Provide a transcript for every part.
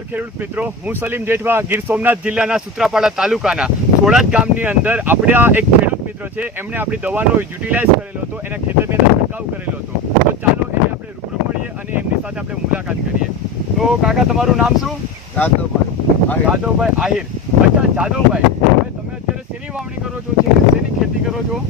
નમસ્કાર ખેડૂત મિત્રો. હું સલીમ જેઠવા ગીર સોમનાથ જિલ્લાના સુત્રાપાડા તાલુકાના સોડાજ ગામની અંદર આપણે આ એક ખેડૂત મિત્ર છે. એમણે આપણી દવાનો યુટિલાઇઝ કરેલો હતો એના ખેતરની અંદર છંટકાવ કરેલો હતો. તો ચાલો એને આપણે રૂબરૂ મળીએ અને એમની સાથે આપણે મુલાકાત કરીએ. તો કાકા તમારું નામ શું? જાદવભાઈ. જાદવભાઈ આહિર. અચ્છા જાદવભાઈ. હવે તમે અત્યારે શેની વાવણી કરો છો? શેની ખેતી કરો છો?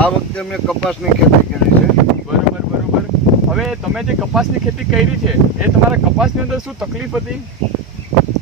આ વખતે અમે કપાસની ખેતી કરી છે. હવે તમે જે કપાસની ખેતી કરી છે એ તમારા કપાસની અંદર શું તકલીફ હતી?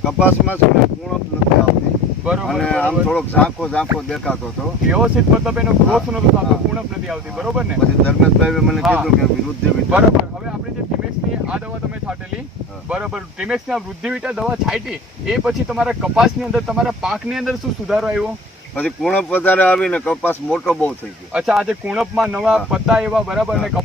કપાસમાં શું ને નથી આવતી. બરોબર, અને આમ થોડોક ઝાંખો ઝાંખો દેખાતો હતો. વ્યવસ્થિત મતલબ એનો ગ્રોથ નતો થતો હા. નથી આવતી બરોબર ને? પછી ધર્મેશભાઈએ મને કીધું કે વૃદ્ધિ વિટામિન. બરોબર હવે આપણે જે ટીમેક્સની આ દવા તમે છાંટેલી બરોબર ટીમેક્સની આ વૃદ્ધિ વિટા દવા છાંટી એ પછી તમારા કપાસની અંદર તમારા પાકની અંદર શું સુધારો આવ્યો? પછી કુણપ વધારે આવીને કપાસ મોટો બહુ થઈ ગયો. અચ્છા આજે કુણપમાં નવા પત્તા એવા બરાબર અને કપાસ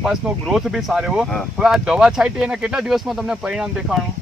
કપાસનો ગ્રોથ બી સારો એવો. હવે આ દવા છાંટી એના કેટલા દિવસમાં તમને પરિણામ દેખાણું?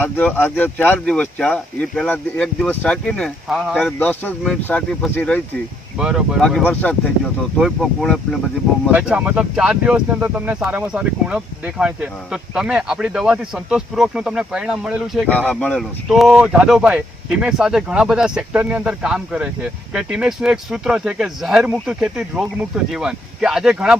આજે આજે ચાર દિવસ ચા. એ પેલા એક દિવસ હા. ત્યારે દસ જ મિનિટ છાંટી પછી રહી હતી. બરોબર બાકી વરસાદ થઈ ગયો હતો. તોય પણ કુણપ ને બધી બહુ મસ્ત. અચ્છા મતલબ ચાર દિવસની અંદર તમને સારામાં સારી કુણપ દેખાય છે. તો તમે આપણી દવાથી સંતોષપૂર્વકનું તમને પરિણામ મળેલું છે કે હા મળેલું તો જાદવભાઈ ટીમેક્સ આજે ઘણા બધા સેક્ટરની અંદર કામ કરે છે. કે ટીમેક્સનું એક સૂત્ર છે કે ઝેર મુક્ત ખેતી રોગ મુક્ત જીવન. કે આજે ઘણા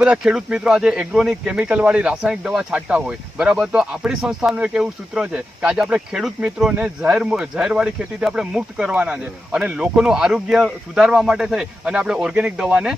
બધા ખેડૂત મિત્રો આજે એગ્રોની કેમિકલ વાળી રાસાયણિક દવા છાંટતા હોય. બરાબર તો આપણી સંસ્થાનું એક એવું સૂત્ર છે કે આજે આપણે ખેડૂત મિત્રોને ઝેર ઝેરવાળી ખેતીથી આપણે મુક્ત કરવાના છે. અને લોકોનું આરોગ્ય સુધારવા માટે થઈ. અને આપણે ઓર્ગેનિક દવાને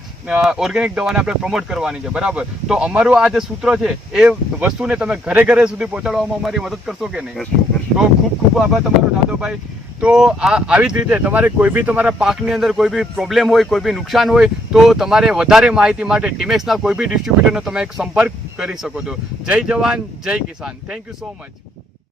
ઓર્ગેનિક દવાને આપણે પ્રમોટ કરવાની છે બરાબર? તો અમારું આ જે સૂત્ર છે એ વસ્તુને તમે ઘરે ઘરે સુધી પહોંચાડવામાં અમારી મદદ કરશો કે નહીં? તો ખૂબ ખૂબ આભાર તમારો દાદોભાઈ. તો આ આવી જ રીતે તમારે કોઈ બી તમારા પાકની અંદર કોઈ બી પ્રોબ્લેમ હોય કોઈ બી નુકસાન હોય તો તમારે વધારે માહિતી માટે ટીમેક્સના કોઈ બી ડિસ્ટ્રીબ્યુટરનો તમે એક સંપર્ક કરી શકો છો. જય જવાન જય કિસાન. Thank you so much